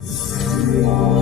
Wow.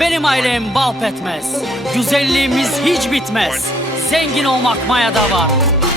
Benim ailem bal etmez. Güzelliğimiz hiç bitmez. Zengin olmak mayada var.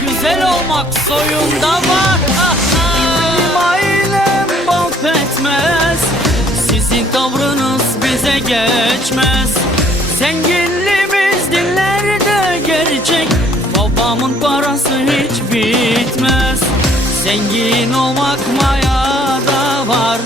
Güzel olmak soyunda var. Benim ailem bal etmez. Sizin tavrınız bize geçmez. Zenginliğimiz dillerde gerçek. Babamın parası hiç bitmez. Zengin olmak mayada var.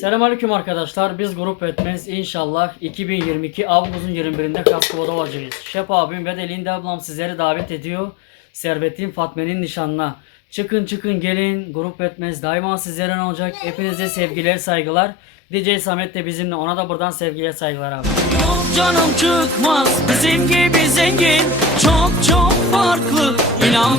Selamünaleyküm arkadaşlar. Biz grup etmez inşallah 2022 Ağustos'un 21'inde Kaskova'da olacağız. Şef abim ve de Linda ablam sizleri davet ediyor. Servettin Fatme'nin nişanına. Çıkın çıkın gelin. Grup etmez daima sizlerin olacak. Hepinize sevgiler saygılar. DJ Samet de bizimle. Ona da buradan sevgiler saygılar abi. Yok canım çıkmaz bizim gibi zengin. Çok çok farklı. İnan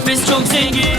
biz çok zengin.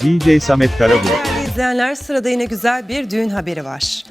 DJ Samet Karabulut. İzleyenler sırada yine güzel bir düğün haberi var.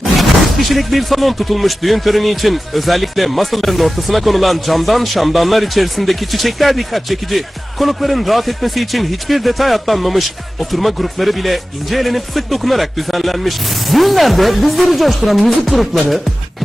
kişilik bir salon tutulmuş düğün töreni için özellikle masaların ortasına konulan camdan şamdanlar içerisindeki çiçekler dikkat çekici. Konukların rahat etmesi için hiçbir detay atlanmamış. Oturma grupları bile ince elenip sık dokunarak düzenlenmiş. Düğünlerde bizleri coşturan müzik grupları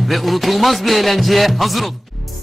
ve unutulmaz bir eğlenceye hazır olun.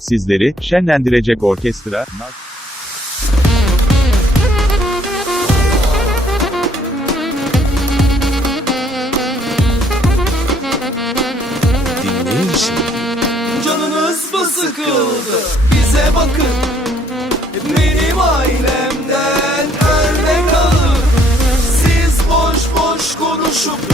Sizleri şenlendirecek orkestra,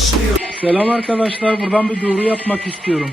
Biz yaşıyoruz Selam arkadaşlar buradan bir duyuru yapmak istiyorum.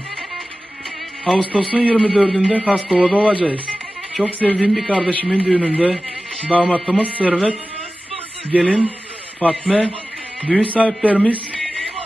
Ağustos'un 24'ünde Kaskova'da olacağız. Çok sevdiğim bir kardeşimin düğününde damatımız Servet, gelin Fatme, düğün sahiplerimiz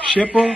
Şepo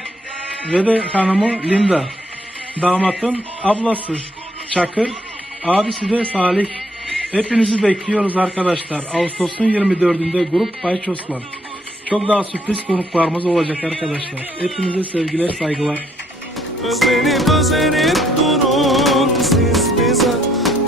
ve de hanımı Linda. Damatın ablası Çakır, abisi de Salih. Hepinizi bekliyoruz arkadaşlar. Ağustos'un 24'ünde Grup Bayçoslan. Çok daha sürpriz konuklarımız olacak arkadaşlar. Hepinize sevgiler, saygılar. Özenip özenip durun. Siz bize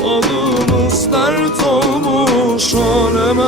Adımız dert olmuş aleme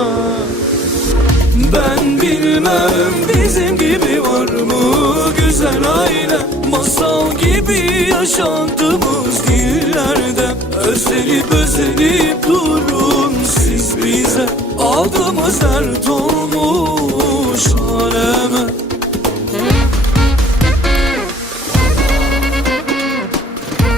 Ben bilmem bizim gibi var mı güzel aile? Masal gibi yaşantımız dillerde. Özenip özenip durun. Siz bize Aldığımız dert olmuş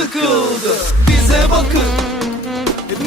sıkıldı? Bize bakın.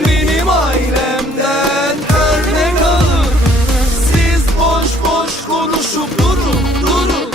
Benim ailemden örnek alın. Siz boş boş konuşup durun, durun.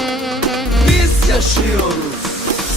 Biz yaşıyoruz.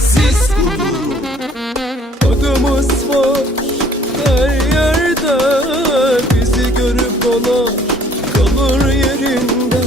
Siz kudurun. Adımız var her yerde Bizi görüp dolar kalır yerinde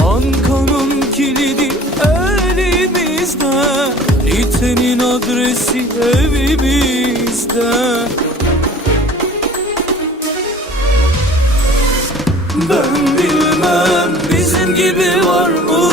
Bankanın kilidi elimizde Nitenin adresi evimizde. Ben bilmem bizim gibi var mı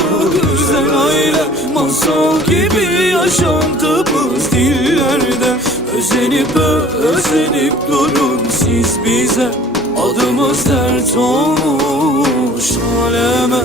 güzel aile? Masal gibi yaşantımız dillerde. Özenip özenip durun siz bize. Adımız dert olmuş aleme.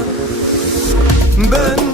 Ben